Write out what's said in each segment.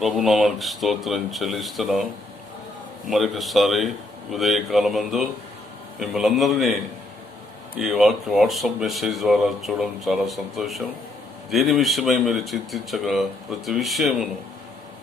ప్రభునామానికి స్తోత్రం చెల్లిస్తున్నాం. మరొకసారి ఉదయకాలమందు మిమ్మల్ని అందరినీ ఈ వాక్య వాట్సాప్ మెసేజ్ ద్వారా చూడడం చాలా సంతోషం. దేని విషయమై మీరు చింతించగా ప్రతి విషయమును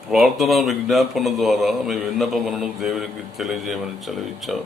ప్రార్థన విజ్ఞాపన ద్వారా మీ విన్నపములను దేవునికి తెలియజేయమని చదివించావు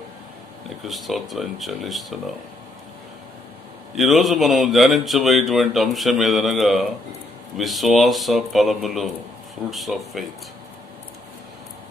నీకు స్తోత్రం చెల్లిస్తున్నాం. ఈరోజు మనం ధ్యానించబోయేటువంటి అంశం ఏదనగా విశ్వాస ఫలములు. ఫ్రూట్స్ ఆఫ్ ఫెయిత్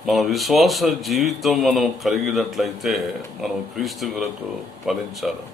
మన విశ్వాస జీవితం మనం కలిగినట్లయితే మనం క్రీస్తు కొరకు ఫలించాలి.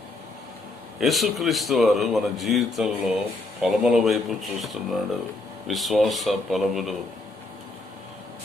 యేసుక్రీస్తు వారు మన జీవితంలో పొలముల వైపు చూస్తున్నాడు. విశ్వాస పొలములు.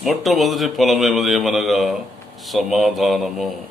మొట్టమొదటి పొలం ఏమనగా సమాధానము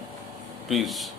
పీస్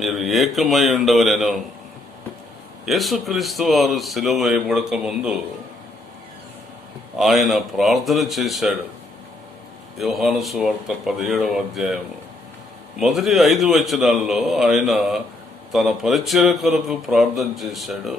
మీరు ఏకమై ఉండవలేను. యేసుక్రీస్తు వారు సిలువ వేయబడక ముందు ఆయన ప్రార్థన చేశాడు. యోహాను సువార్త పదిహేడవ అధ్యాయము. మొదటి ఐదు వచనాల్లో ఆయన తన పరిచయ కొరకు ప్రార్థన చేశాడు.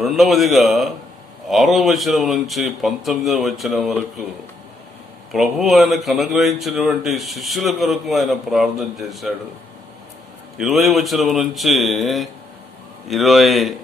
రెండవదిగా ఆరో వచనం నుంచి పంతొమ్మిదవ వచనం వరకు ప్రభు ఆయనకు అనుగ్రహించినటువంటి శిష్యుల కొరకు ఆయన ప్రార్థన చేశాడు. ఇరవై వచనం నుంచి ఇరవై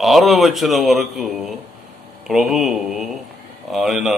ఆరో వచనం వరకు ప్రభు ఆయన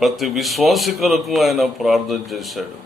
ప్రతి విశ్వాసి కొరకు ఆయన ప్రార్థన చేశాడు.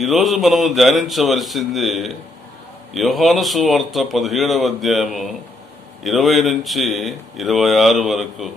ఈరోజు మనము ధ్యానించవలసింది యోహాను సువార్త పదిహేడవ అధ్యాయము ఇరవై నుంచి ఇరవై ఆరు వరకు.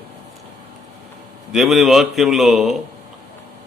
దేవుని వాక్యంలో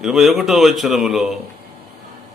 ఇరవై ఒకటో వచనములో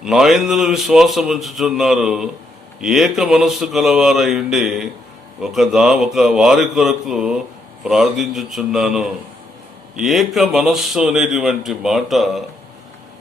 నాయందులు విశ్వాసం ఉంచుచున్నారు ఏక మనస్సు కలవారై ఉండి ఒక దా ఒక వారి కొరకు ప్రార్థించుచున్నాను. ఏక మనస్సు అనేటువంటి మాట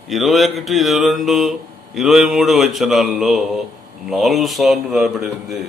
ఇరవై ఒకటి ఇరవై రెండు ఇరవై మూడు వచనాల్లో నాలుగు సార్లు రాబడింది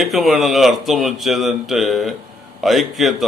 ఏకమైనగా అర్థం వచ్చేదంటే ఐక్యత.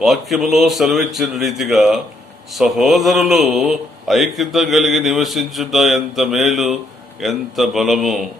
వాక్యములో సెలవిచ్చిన రీతిగా సహోదరులు ఐక్యత కలిగి నివసించుట ఎంత మేలు ఎంత బలము.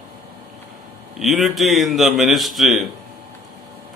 Unity in the ministry.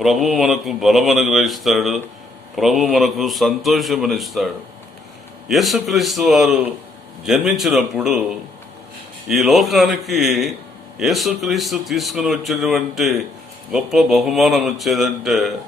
ప్రభు మనకు బలం అనుగ్రహిస్తాడు. ప్రభు మనకు సంతోషమనిస్తాడు యేసుక్రీస్తు వారు జన్మించినప్పుడు ఈ లోకానికి యేసుక్రీస్తు తీసుకుని వచ్చినటువంటి గొప్ప బహుమానం వచ్చేదంటే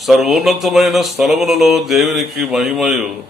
సర్వోన్నతమైన స్థలములలో దేవునికి మహిమయు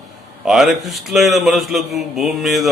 ఆయన కృష్ణులైన మనుషులకు భూమి మీద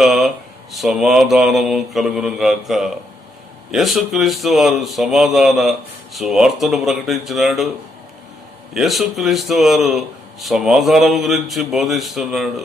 సమాధానము కలుగునుగాక. యేసుక్రీస్తు వారు సమాధాన సువార్తను ప్రకటించినాడు. యేసుక్రీస్తు వారు సమాధానం గురించి బోధిస్తున్నాడు.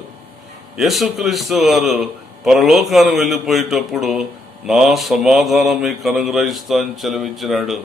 యేసుక్రీస్తు వారు పరలోకానికి వెళ్ళిపోయేటప్పుడు నా సమాధానం మీకు అనుగ్రహిస్తా అని చెలవిచ్చినాడు.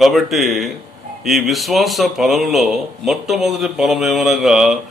కాబట్టి ఈ విశ్వాస ఫలంలో మొట్టమొదటి ఫలం ఏమనగా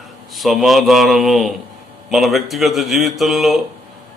సమాధానము. మన వ్యక్తిగత జీవితంలో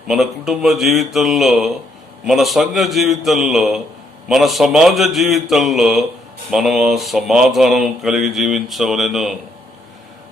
మన కుటుంబ జీవితంలో మన సంఘ జీవితంలో మన సమాజ జీవితంలో మనం సమాధానం కలిగి జీవించవలెను.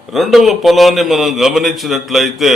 రెండవ ఫలాన్ని మనం గమనించినట్లయితే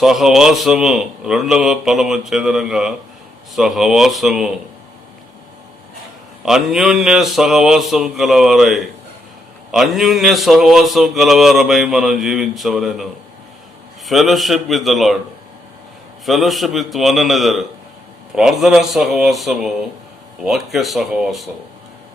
సహవాసము రెండవ ఫలము చేదనంగా సహవాసము. అన్యోన్య సహవాసం కలవారై అన్యోన్య సహవాసం కలవారమై మనం జీవించవలేను. Fellowship with the Lord fellowship with one another ప్రార్థనా సహవాసము వాక్య సహవాసం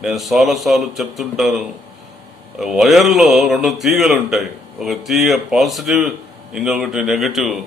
నేను చాలాసార్లు చెప్తుంటాను. వైర్లో రెండు తీగలు ఉంటాయి. ఒక తీగ పాజిటివ్ ఇంకొకటి నెగటివ్.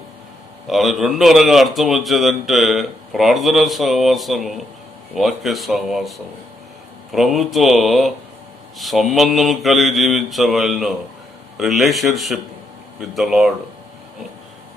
అది రెండు అనగా అర్థం వచ్చేదంటే ప్రార్థన సహవాసము వాక్య సహవాసము. ప్రభుతో సంబంధం కలిగి జీవించవలను. రిలేషన్షిప్ విత్ ద లాడ్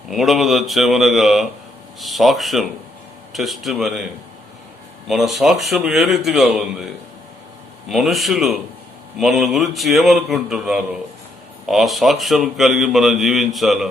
మూడవది వచ్చేమనగా సాక్ష్యం టెస్ట్ అని మన సాక్ష్యం ఏ రీతిగా ఉంది? మనుషులు మన గురించి ఏమనుకుంటున్నారో ఆ సాక్ష్యం కలిగి మనం జీవించాలి.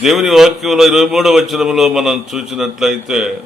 దేవుని వాక్యంలో ఇరవై మూడవ వచనంలో మనం చూసినట్లయితే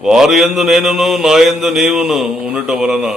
వారు ఎందు నేనును నా ఎందు నీవును ఉండటం వలన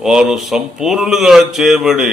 వారు సంపూర్ణులుగా చేయబడి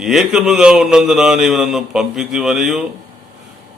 ఏకముగా ఉన్నందున నీవు నన్ను పంపితివనియు.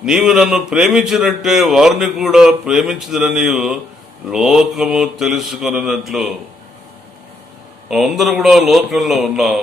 నీవు నన్ను ప్రేమించినట్టే వారిని కూడా ప్రేమించదననియు లోకము తెలుసుకొనినట్లు అందరూ కూడా లోకంలో ఉన్నాం.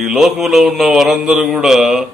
ఈ లోకంలో ఉన్న వారందరూ కూడా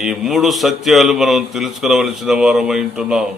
ఈ మూడు సత్యాలు మనం తెలుసుకునవలసిన వారమై ఉంటున్నాం.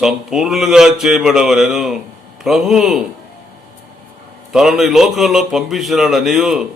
సంపూర్ణులుగా చేయబడవలను. ప్రభు తనను ఈ లోకంలో పంపించినాడు నీవు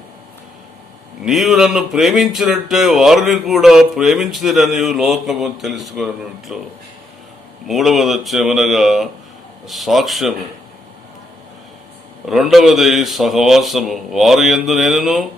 నీవు నన్ను ప్రేమించినట్టే వారిని కూడా ప్రేమించదని లోకము తెలుసుకున్నట్లు. మూడవది వచ్చేమనగా సాక్ష్యము. రెండవది సహవాసము. వారి ఎందు నేనును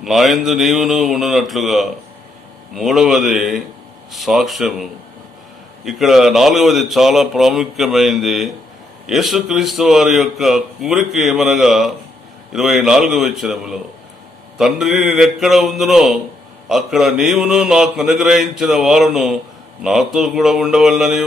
నా ఎందు నీవును ఉండనట్లుగా. మూడవది సాక్ష్యము. ఇక్కడ నాలుగవది చాలా ప్రాముఖ్యమైంది. యేసుక్రీస్తు వారి యొక్క కూరిక ఏమనగా ఇరవై నాలుగు వచ్చినములో తండ్రి నేనెక్కడ ఉందినో అక్కడ నీవును నాకు అనుగ్రహించిన వారును నాతో కూడా ఉండవల్లని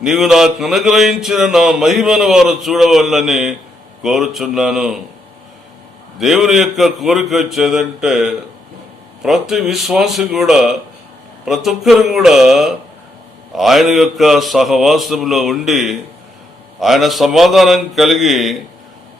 నీవు నాకు అనుగ్రహించిన నా మహిమను వారు చూడవల్లని కోరుచున్నాను. దేవుని యొక్క కోరిక వచ్చేదంటే ప్రతి విశ్వాసి కూడా ప్రతి ఒక్కరు కూడా ఆయన యొక్క సహవాసంలో ఉండి ఆయన సమాధానం కలిగి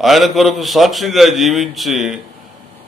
ఆయన కొరకు సాక్షిగా జీవించి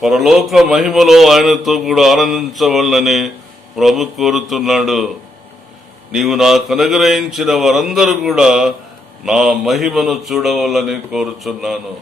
పరలోక మహిమలో ఆయనతో కూడా ఆనందించవాలని ప్రభు కోరుతున్నాడు. నీవు నాకు అనుగ్రహించిన వారందరూ కూడా నా మహిమను చూడవాలని కోరుచున్నాను.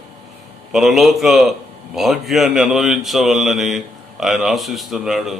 పరలోక భాగ్యాన్ని అనుభవించవాలని ఆయన ఆశిస్తున్నాడు.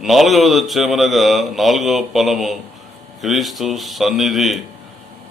నాలుగవది వచ్చేమనగా నాలుగవ ఫలము క్రీస్తు సన్నిధి.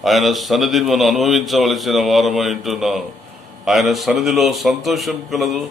ఆయన సన్నిధిని మనం అనుభవించవలసిన వారమై ఉంటున్నాం. ఆయన సన్నిధిలో సంతోషం కలదు.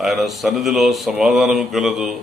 ఆయన సన్నిధిలో సమాధానం కలదు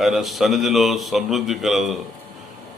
ఆయన సన్నిధిలో సమృద్ధి కలదు.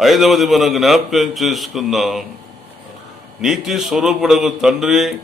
ఐదవది మనం జ్ఞాపకం చేసుకుందాం. నీతి స్వరూపుడకు తండ్రి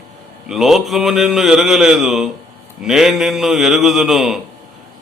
లోకము నిన్ను ఎరగలేదు నేను నిన్ను ఎరుగుదును.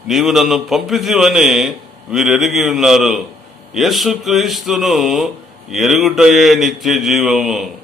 నీవు నన్ను పంపితివని వీరు ఎరిగి ఉన్నారు యేసుక్రీస్తును ఎరుగుటయే నిత్య జీవము.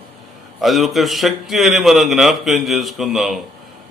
అది ఒక శక్తి అని మనం జ్ఞాపకం చేసుకుందాం.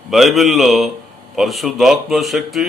బైబిల్లో పరిశుద్ధాత్మ శక్తి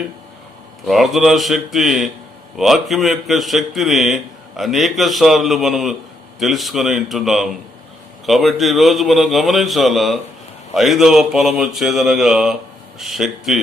ప్రార్థనా శక్తి వాక్యం యొక్క శక్తిని అనేక సార్లు మనం తెలుసుకొని ఉంటున్నాం కాబట్టి ఈరోజు మనం గమనించాలా ఐదవ ఫలము చేదనగా శక్తి.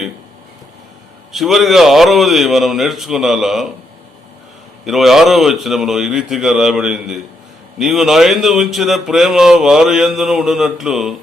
చివరిగా ఆరవది మనం నేర్చుకున్నాలా ఇరవై ఆరో వచనంలో ఈ రీతిగా రాబడింది నీవు నా ఎందు ఉంచిన ప్రేమ వారి ఎందును ఉండునట్లు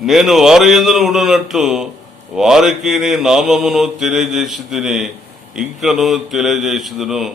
నేను వారి ఎందును ఉండునట్లు వారికి నీ నామమును తెలియజేసి తిని ఇంకను తెలియజేసిదును.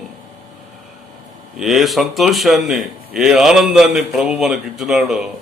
ఏ సంతోషాన్ని ఏ ఆనందాన్ని ప్రభు మనకిచ్చినాడో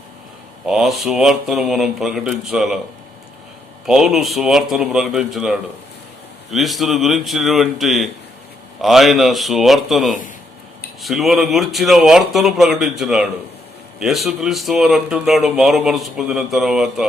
ఆ సువార్తను మనం ప్రకటించాలా. పౌలు సువార్తను ప్రకటించినాడు. క్రీస్తుని గురించినటువంటి ఆయన సువార్తను సిల్వను గురించిన వార్తను ప్రకటించినాడు. యేసుక్రీస్తు వారు అంటున్నాడు మారు మనసు పొందిన తర్వాత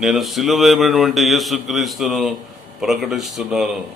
నేను సిలువేయబడినటువంటి యేసుక్రీస్తును ప్రకటిస్తున్నాను.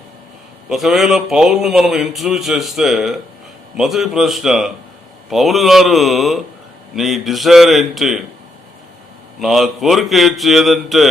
ఒకవేళ పౌరులు మనం ఇంటర్వ్యూ చేస్తే మొదటి ప్రశ్న పౌలు గారు నీ డిజైర్ ఏంటి? నా కోరిక ఏది ఏదంటే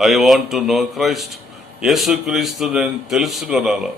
I want to know Christ. యేసుక్రీస్తు నేను తెలుసుకోనాల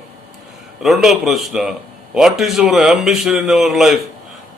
రెండో ప్రశ్న what is your ambition in your life?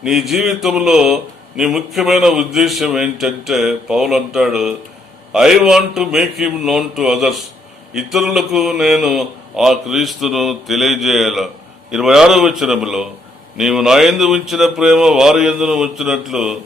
నీ జీవితంలో నీ ముఖ్యమైన ఉద్దేశం ఏంటంటే పౌలు అంటాడు I want to make him known to others ఇతరులకు నేను ఆ క్రీస్తును తెలియజేయాల. ఇరవై ఆరో వచ్చినములో నీవు నా ఎందు ఉంచిన ప్రేమ వారి ఎందును ఉంచినట్లు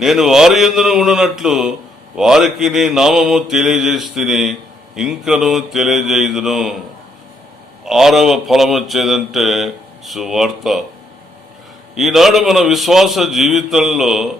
నేను వారి ఎందును ఉండనట్లు వారికి నీ నామము తెలియజేస్తే ఇంకను తెలియజేయుదును. ఆరవ ఫలం వచ్చేదంటే సువార్త. ఈనాడు మన విశ్వాస జీవితంలో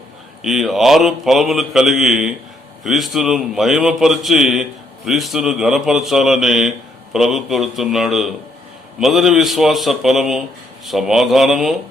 ఈ ఆరు ఫలములు కలిగి క్రీస్తును మహిమపరిచి క్రీస్తును గణపరచాలని ప్రభు కోరుతున్నాడు. మొదటి విశ్వాస ఫలము సమాధానము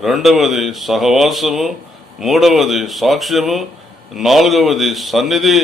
రెండవది సహవాసము మూడవది సాక్ష్యము నాలుగవది సన్నిధి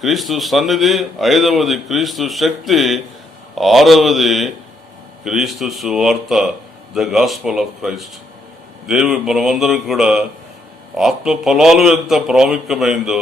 క్రీస్తు సన్నిధి ఐదవది క్రీస్తు శక్తి ఆరవది క్రీస్తు సువార్త ద గాస్పల్ ఆఫ్ క్రైస్ట్. దేవుడు మనమందరం కూడా ఆత్మ ఫలాలు ఎంత ప్రాముఖ్యమైందో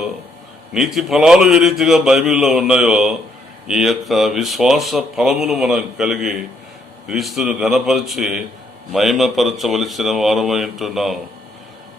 నీతి ఫలాలు ఏ రీతిగా బైబిల్లో ఉన్నాయో ఈ యొక్క విశ్వాస ఫలములు మనం కలిగి క్రీస్తును గణపరిచి మహిమపరచవలసిన వారమై ఉంటున్నాం.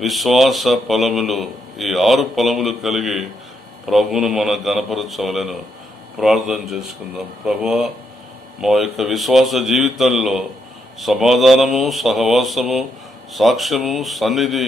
విశ్వాస ఫలములు ఈ ఆరు ఫలములు కలిగి ప్రభువును మనం గణపరచవలను ప్రార్థన చేసుకుందాం. ప్రభా మా యొక్క విశ్వాస జీవితంలో సమాధానము సహవాసము సాక్ష్యము సన్నిధి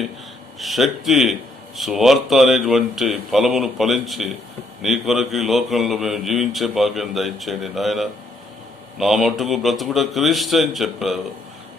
శక్తి సువార్త అనేటువంటి ఫలమును ఫలించి నీ కొరకు ఈ లోకంలో మేము జీవించే భాగ్యం దయచేయండి నాయన. నా మట్టుకు బ్రతుకుట క్రీస్తు అని చెప్పారు.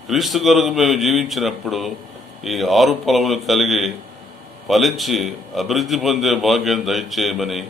క్రీస్తు కొరకు మేము జీవించినప్పుడు ఈ ఆరు ఫలములు కలిగి ఫలించి అభివృద్ధి పొందే భాగ్యం దయచేయమని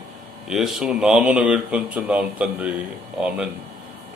యేసు నామును వేడుకొంచున్నాం తండ్రి. ఆమెన్.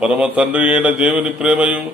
పరమ తండ్రి అయిన దేవుని ప్రేమయు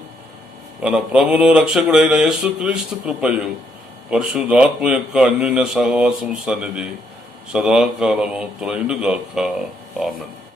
మన ప్రభును రక్షకుడైన యేసు క్రీస్తు కృపయు పరిశుద్ధాత్మ యొక్క అన్యోన్య సహవాసం సన్నిధి సదాకాలము త్రయుడుగాక. ఆమెన్.